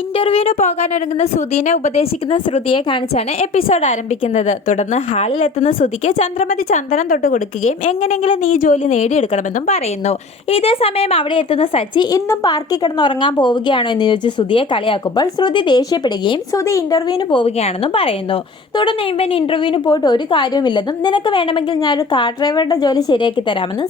ഇന്റർവ്യൂവിന് പോകാനൊരുങ്ങുന്ന സുധീനെ ഉപദേശിക്കുന്ന ശ്രുതിയെ കാണിച്ചാണ് എപ്പിസോഡ് ആരംഭിക്കുന്നത്. തുടർന്ന് ഹാളിൽ എത്തുന്ന ശ്രുതിക്ക് ചന്ദ്രമതി ചന്ദനം തൊട്ട് കൊടുക്കുകയും എങ്ങനെയെങ്കിലും നീ ജോലി നേടിയെടുക്കണമെന്നും പറയുന്നു. ഇതേ സമയം അവിടെ എത്തുന്ന സച്ചി ഇന്നും പാർക്കിൽ കിടന്ന് ഉറങ്ങാൻ പോവുകയാണോ എന്ന് ചോദിച്ച് ശ്രുതിയെ കളിയാക്കുമ്പോൾ ശ്രുതി ദേഷ്യപ്പെടുകയും ശ്രുതി ഇന്റർവ്യൂവിന് പോവുകയാണെന്നും പറയുന്നു. തുടർന്ന് ഇവൻ ഇന്റർവ്യൂവിന് പോയിട്ട് ഒരു കാര്യവുമില്ലെന്നും നിനക്ക് വേണമെങ്കിൽ ഞാൻ ഒരു കാർ ഡ്രൈവറുടെ ജോലി ശരിയാക്കി തരാമെന്നും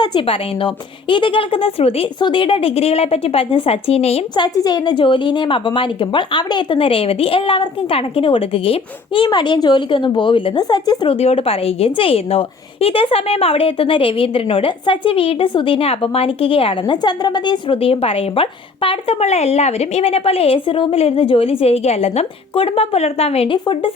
സച്ചി പറയുന്നു. ഇത് കേൾക്കുന്ന ശ്രുതി ശ്രുതിയുടെ ഡിഗ്രികളെ പറ്റി പറഞ്ഞ് സച്ചിനെയും സച്ചി ചെയ്യുന്ന ജോലിനെയും അപമാനിക്കുമ്പോൾ അവിടെ എത്തുന്ന രേവതി എല്ലാവർക്കും കണക്കിന് കൊടുക്കുകയും ഈ മടിയൻ ജോലിക്കൊന്നും പോവില്ലെന്ന് സച്ചി ശ്രുതിയോട് പറയുകയും ചെയ്യുന്നു. ഇതേ സമയം അവിടെ എത്തുന്ന രവീന്ദ്രനോട് സച്ചി വീണ്ടും സുധീനെ അപമാനിക്കുകയാണെന്ന് ചന്ദ്രമതി ശ്രുതിയും പറയുമ്പോൾ പഠിത്തമുള്ള എല്ലാവരും ഇവനെ പോലെ എ സി റൂമിലിരുന്ന് ജോലി ചെയ്യുകയല്ലെന്നും കുടുംബം പുലർത്താൻ വേണ്ടി ഫുഡ്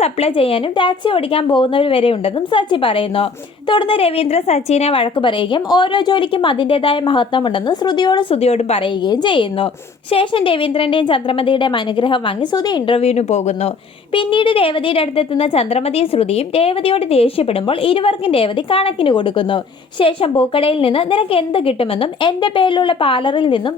സപ്ലൈ ചെയ്യാനും ടാക്സി ഓടിക്കാൻ പോകുന്നവർ വരെ ഉണ്ടെന്നും സച്ചി പറയുന്നു. തുടർന്ന് രവീന്ദ്രൻ സച്ചിനെ വഴക്ക് പറയുകയും ഓരോ ജോലിക്കും അതിന്റെതായ മഹത്വമുണ്ടെന്ന് ശ്രുതിയോടും ശ്രുതിയോടും പറയുകയും ചെയ്യുന്നു. ശേഷം രവീന്ദ്രന്റെയും ചന്ദ്രമതിയുടെയും അനുഗ്രഹം വാങ്ങി ശ്രുതി ഇന്റർവ്യൂവിന് പോകുന്നു. പിന്നീട് രേവതിയുടെ അടുത്തെത്തുന്ന ചന്ദ്രമതിയും ശ്രുതിയും രേവതിയോട് ദേഷ്യപ്പെടുമ്പോൾ ഇരുവർക്കും രേവതി കണക്കിന് കൊടുക്കുന്നു. ശേഷം പൂക്കടയിൽ നിന്ന് നിനക്ക് എന്ത് കിട്ടുമെന്നും എന്റെ പേരിലുള്ള പാർലറിൽ നിന്നും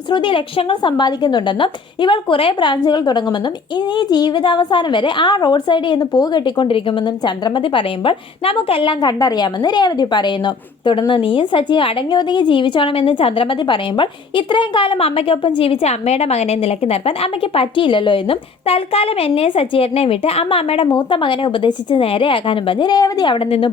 ശ്രുതി ലക്ഷങ്ങൾ സമ്പാദിക്കുന്നുണ്ടെന്നും ഇവൾ കുറെ ബ്രാഞ്ചുകൾ തുടങ്ങുമെന്നും ഇനി ജീവിതാവസാനം വരെ ആ റോഡ് സൈഡിൽ നിന്ന് പൂ കെട്ടിക്കൊണ്ടിരിക്കുമെന്നും ചന്ദ്രമതി പറയുമ്പോൾ നമുക്കെല്ലാം കണ്ടറിയാമെന്ന് രേവതി പറയുന്നു. തുടർന്ന് നീയും സച്ചിയും അടങ്ങി ഒതുങ്ങി ജീവിച്ചോണമെന്ന് ചന്ദ്രമതി പറയുമ്പോൾ ഇത്രയും കാലം അമ്മയ്ക്കൊപ്പം ജീവിച്ച അമ്മയുടെ മകനെ നിലക്കി നിർത്താൻ അമ്മയ്ക്ക് പറ്റിയില്ലല്ലോ എന്നും തൽക്കാലം എന്നെ സച്ചേരനെ വിട്ട് അമ്മ അമ്മയുടെ മൂത്ത മകനെ ഉപദേശിച്ച് നേരെയാക്കാനും പറഞ്ഞ് രേവതി അവിടെ നിന്നും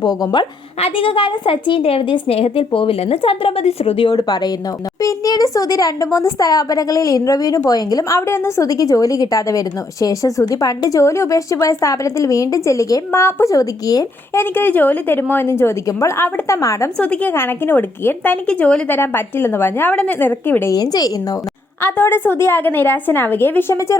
പോകുമ്പോൾ അധികകാലം സച്ചിൻ രേവതി സ്നേഹത്തിൽ പോവില്ലെന്ന് ചന്ദ്രമതി ശ്രുതിയോട് പറയുന്നു. പിന്നീട് ശ്രുതി രണ്ടു മൂന്ന് സ്ഥാപനങ്ങളിൽ ഇന്റർവ്യൂവിന് പോയെങ്കിലും അവിടെ ഒന്നും ശ്രുതിക്ക് ജോലി കിട്ടാതെ വരുന്നു. ശേഷം ശ്രുതി പണ്ട് ജോലി ഉപേക്ഷിച്ചു പോയ സ്ഥാപനത്തിൽ വീണ്ടും ചെല്ലുകയും മാപ്പ് ചോദിക്കുകയും എനിക്കൊരു ജോലി തരുമോ എന്നും ചോദിക്കുമ്പോൾ അവിടുത്തെ മാഡം ശ്രുതിക്ക് കണക്കിന് കൊടുക്കുകയും തനിക്ക് ജോലി തരാൻ പറ്റില്ലെന്ന് പറഞ്ഞ് അവിടെ നിന്ന് ഇറക്കി വിടുകയും ചെയ്യുന്നു. അതോടെ ശ്രുതി ആകെ നിരാശനാവുകയും വിഷമിച്ച്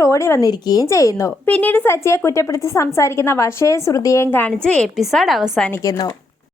റോഡിൽ വന്നിരിക്കുകയും ചെയ്യുന്നു. പിന്നീട് സച്ചിയെ കുറ്റപ്പെടുത്തി സംസാരിക്കുന്ന വശയെ ശ്രുതിയെയും കാണിച്ച് എപ്പിസോഡ് അവസാനിക്കുന്നു.